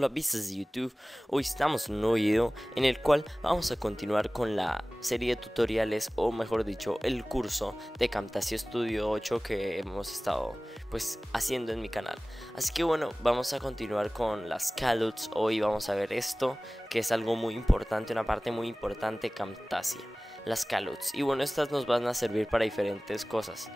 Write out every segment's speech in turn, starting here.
hola vistas de YouTube, hoy estamos en un nuevo video en el cual vamos a continuar con la serie de tutoriales o mejor dicho el curso de Camtasia Studio 8 que hemos estado pues haciendo en mi canal. Así que bueno vamos a continuar con las callouts. Hoy vamos a ver esto que es algo muy importante una parte muy importante de Camtasia las callouts y bueno estas nos van a servir para diferentes cosas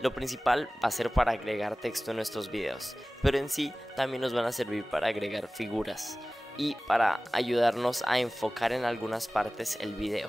lo principal va a ser para agregar texto en nuestros videos pero en sí también nos van a servir para agregar figuras y para ayudarnos a enfocar en algunas partes el video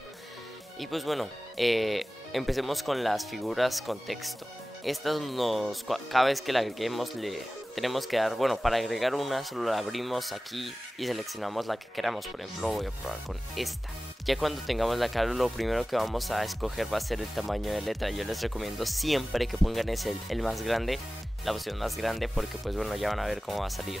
y pues bueno eh, empecemos con las figuras con texto estas nos cada vez que la agreguemos le tenemos que dar, bueno, para agregar una solo la abrimos aquí y seleccionamos la que queramos. Por ejemplo, voy a probar con esta. Ya cuando tengamos la cara, lo primero que vamos a escoger va a ser el tamaño de letra. Yo les recomiendo siempre que pongan ese el, más grande, la opción más grande, porque pues bueno, ya van a ver cómo va a salir.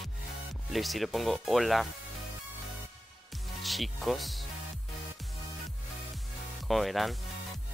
Si le pongo hola, chicos, como verán,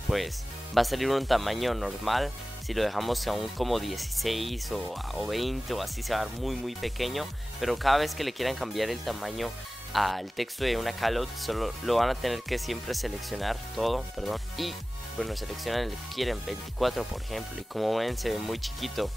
pues va a salir un tamaño normal si lo dejamos aún como 16 o, 20 o así se va a ver muy muy pequeño pero cada vez que le quieran cambiar el tamaño al texto de una callout solo lo van a tener que siempre seleccionar todo perdón. Y bueno seleccionan el que quieren 24 por ejemplo y como ven se ve muy chiquito.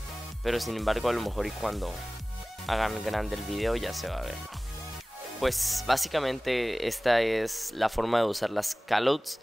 Pero sin embargo a lo mejor y cuando hagan grande el video ya se va a ver pues básicamente esta es la forma de usar las callouts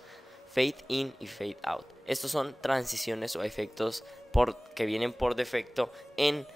fade in y fade out. Estos son transiciones o efectos por, que vienen por defecto en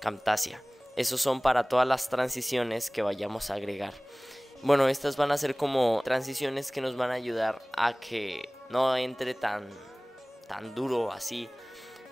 Camtasia. Esos son para todas las transiciones que vayamos a agregar. Bueno, estas van a ser como transiciones que nos van a ayudar a que no entre tan, tan duro así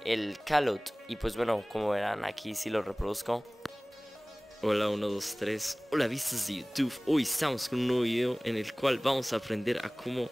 el callout. Y pues bueno, como verán aquí si lo reproduzco. Hola 1, 2, 3. Hola vistas de YouTube. Hoy estamos con un nuevo video en el cual vamos a aprender a cómo...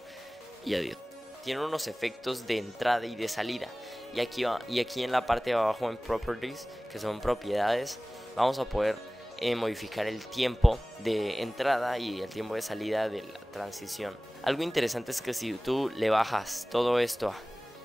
Y adiós tiene unos efectos de entrada y de salida. Y aquí, y aquí en la parte de abajo en Properties, que son propiedades, vamos a poder eh, modificar el tiempo de entrada y el tiempo de salida de la transición. Algo interesante es que si tú le bajas todo esto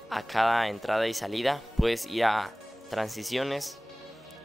a, a cada entrada y salida, puedes ir a transiciones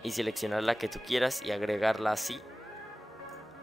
y seleccionar la que tú quieras y agregarla así.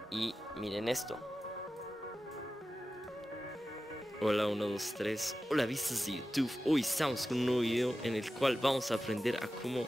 Y miren esto, Hola 1, 2, 3, hola vistas de YouTube, hoy estamos con un nuevo video en el cual vamos a aprender a cómo...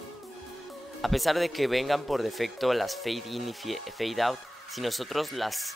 A pesar de que vengan por defecto las fade in y fade out, si nosotros las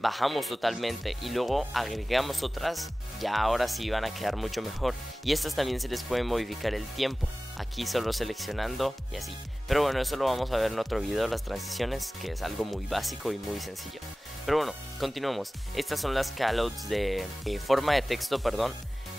bajamos totalmente y luego agregamos otras, ya ahora sí van a quedar mucho mejor. Y estas también se les puede modificar el tiempo, aquí solo seleccionando y así. Pero bueno, eso lo vamos a ver en otro video, las transiciones, que es algo muy básico y muy sencillo. Pero bueno, continuemos. Estas son las callouts de eh, forma de texto, perdón.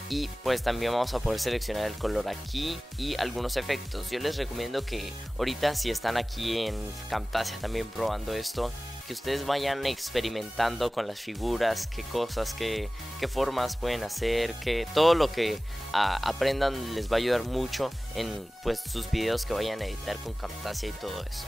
Y pues también vamos a poder seleccionar el color aquí y algunos efectos. Yo les recomiendo que ahorita si están aquí en Camtasia también probando esto, que ustedes vayan experimentando con las figuras, qué cosas, qué, qué formas pueden hacer, que todo lo que aprendan les va a ayudar mucho en pues sus videos que vayan a editar con Camtasia y todo eso.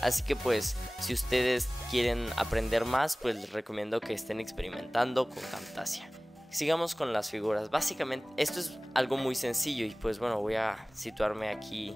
Así que pues si ustedes quieren aprender más, pues les recomiendo que estén experimentando con Camtasia. Sigamos con las figuras. Básicamente esto es algo muy sencillo y pues bueno, voy a situarme aquí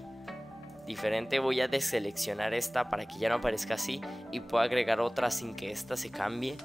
diferente voy a deseleccionar esta para que ya no aparezca así y puedo agregar otra sin que esta se cambie.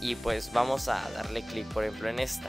Y pues vamos a darle clic por ejemplo en esta.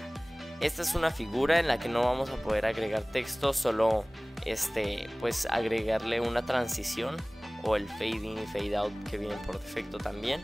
Esta es una figura en la que no vamos a poder agregar texto solo este pues agregarle una transición o el fade in y fade out que vienen por defecto también.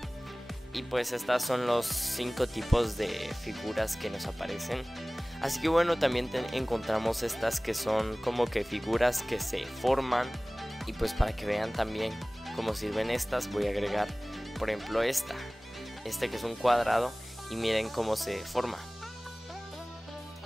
Y pues estas son los cinco tipos de figuras que nos aparecen. Así que bueno también encontramos estas que son como que figuras que se forman y pues para que vean también cómo sirven estas voy a agregar por ejemplo esta este que es un cuadrado y miren cómo se forma.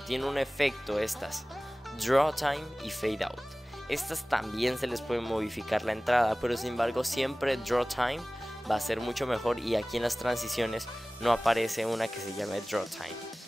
Tiene un efecto estas draw time y fade out. Estas también se les puede modificar la entrada pero sin embargo siempre draw time va a ser mucho mejor y aquí en las transiciones no aparece una que se llame draw time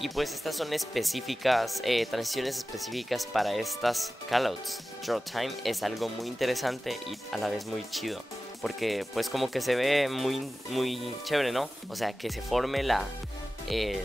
y pues estas son específicas, eh, transiciones específicas para estas callouts. Draw Time es algo muy interesante y a la vez muy chido. Porque pues como que se ve muy, muy chévere, ¿no? O sea, que se forme la, eh,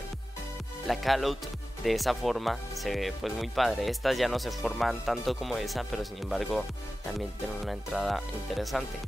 la callout de esa forma se ve pues muy padre. Estas ya no se forman tanto como esa, pero sin embargo también tienen una entrada interesante.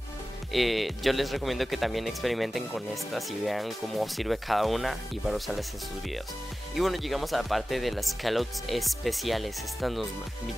Eh, yo les recomiendo que también experimenten con estas y vean cómo sirve cada una y para usarlas en sus videos. Y bueno, llegamos a la parte de las callouts especiales. Estas nos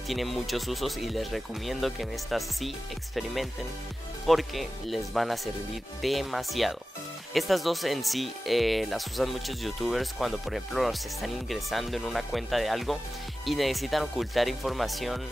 tienen muchos usos y les recomiendo que en estas sí experimenten porque les van a servir demasiado. Estas dos en sí eh, las usan muchos youtubers cuando por ejemplo se están ingresando en una cuenta de algo y necesitan ocultar información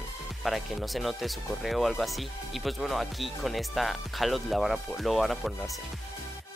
para que no se note su correo o algo así. Y pues bueno, aquí con esta calot la van a, lo van a poner a hacer.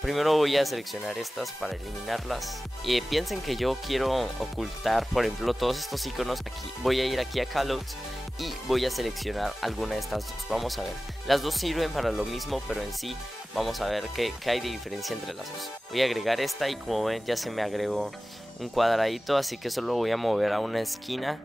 Primero voy a seleccionar estas para eliminarlas. Y piensen que yo quiero ocultar, por ejemplo, todos estos iconos aquí. Voy a ir aquí a callouts y voy a seleccionar alguna de estas dos. Vamos a ver. Las dos sirven para lo mismo, pero en sí vamos a ver qué, qué hay de diferencia entre las dos. Voy a agregar esta y como ven ya se me agregó un cuadradito, así que solo voy a mover a una esquina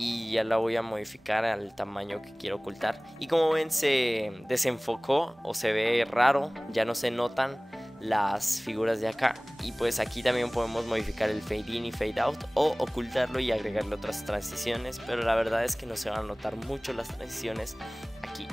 y ya la voy a modificar al tamaño que quiero ocultar. Y como ven se desenfocó o se ve raro, ya no se notan las figuras de acá. Y pues aquí también podemos modificar el fade in y fade out o ocultarlo y agregarle otras transiciones pero la verdad es que no se van a notar mucho las transiciones aquí.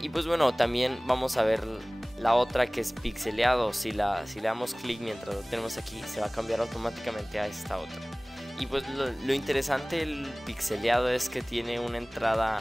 Y pues bueno también vamos a ver la otra que es pixeleado. Si, la, si le damos clic mientras lo tenemos aquí se va a cambiar automáticamente a esta otra y pues lo, interesante del pixeleado es que tiene una entrada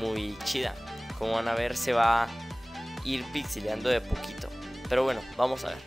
muy chida. Como van a ver, se va a ir pixeleando de poquito. Pero bueno, vamos a ver.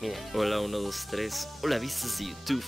Miren. Hola 1, 2, 3. Hola vistas de YouTube.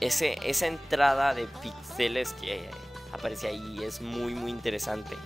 Ese, esa entrada de pixeles que aparece ahí es muy muy interesante.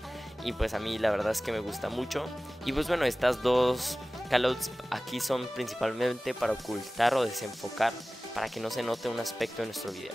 Y pues a mí la verdad es que me gusta mucho. Y pues bueno, estas dos callouts aquí son principalmente para ocultar o desenfocar para que no se note un aspecto de nuestro video.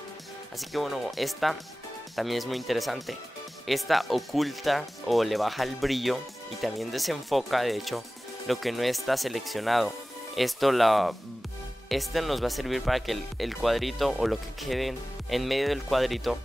Así que bueno, esta también es muy interesante. Esta oculta o le baja el brillo y también desenfoca, de hecho, lo que no está seleccionado. Esto la este nos va a servir para que el, cuadrito o lo que quede en medio del cuadrito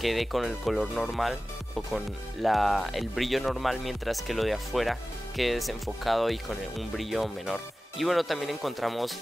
quede con el color normal o con la, el brillo normal mientras que lo de afuera quede desenfocado y con un brillo menor. Y bueno, también encontramos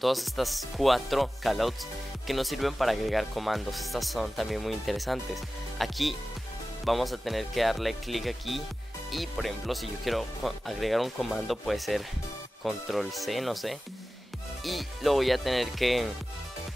todas estas cuatro callouts que nos sirven para agregar comandos. Estas son también muy interesantes. Aquí vamos a tener que darle clic aquí y por ejemplo si yo quiero agregar un comando puede ser control C, no sé. Y lo voy a tener que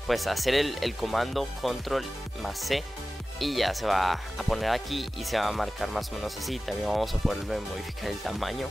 pues hacer el, el comando control más C y ya se va a poner aquí y se va a marcar más o menos así. También vamos a poder modificar el tamaño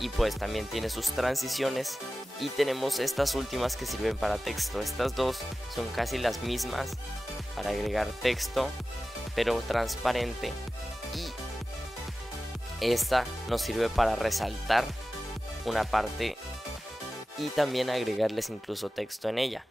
y pues también tiene sus transiciones y tenemos estas últimas que sirven para texto. Estas dos son casi las mismas para agregar texto, pero transparente. Y esta nos sirve para resaltar una parte y también agregarles incluso texto en ella.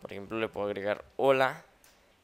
Por ejemplo, le puedo agregar hola.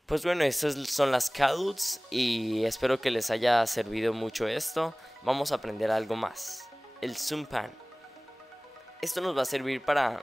Pues bueno, estas son las callouts y espero que les haya servido mucho esto. Vamos a aprender algo más. El zoom pan. Esto nos va a servir para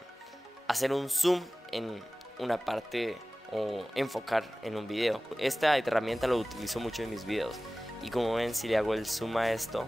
hacer un zoom en una parte o enfocar en un video. Esta herramienta lo utilizo mucho en mis videos. Y como ven, si le hago el zoom a esto,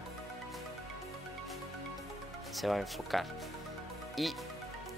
se va a enfocar. Y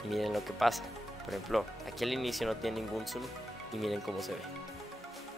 miren lo que pasa. Por ejemplo, aquí al inicio no tiene ningún zoom y miren cómo se ve.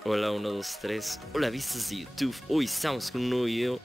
Hola 1, 2, 3. Hola vistas de YouTube. Hoy estamos con un nuevo video.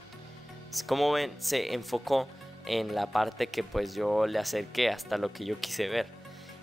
Como ven, se enfocó en la parte que pues yo le acerqué hasta lo que yo quise ver.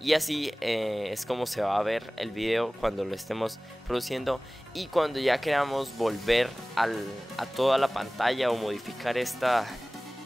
Y así eh, es como se va a ver el video cuando lo estemos produciendo. Y cuando ya queramos volver al, a toda la pantalla o modificar esta,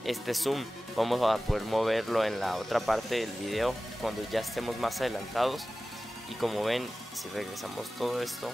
este zoom, vamos a poder moverlo en la otra parte del video cuando ya estemos más adelantados. Y como ven, si regresamos todo esto.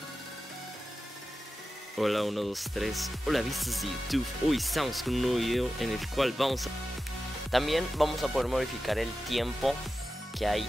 Hola 1, 2, 3. Hola vistas de YouTube. Hoy estamos con un nuevo video en el cual vamos a también vamos a poder modificar el tiempo que hay,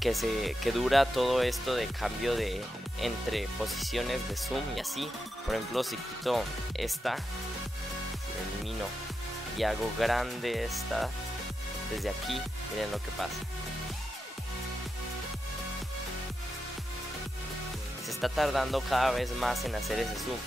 que, se, que dura todo esto de cambio de entre posiciones de zoom y así. Por ejemplo, si quito esta, elimino y hago grande esta desde aquí, miren lo que pasa. Se está tardando cada vez más en hacer ese zoom.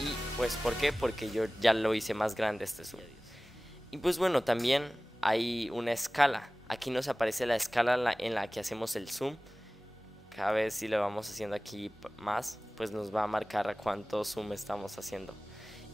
Y pues, ¿por qué? Porque yo ya lo hice más grande este zoom. Y pues bueno, también hay una escala. Aquí nos aparece la escala en la, que hacemos el zoom. Cada vez si le vamos haciendo aquí más, pues nos va a marcar a cuánto zoom estamos haciendo.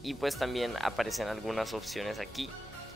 Y pues también aparecen algunas opciones aquí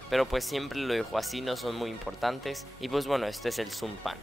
pero pues siempre lo dejo así, no son muy importantes. Y pues bueno, este es el Zoom Pan.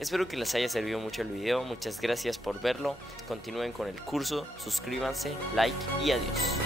Espero que les haya servido mucho el video, muchas gracias por verlo, continúen con el curso, suscríbanse, like y adiós.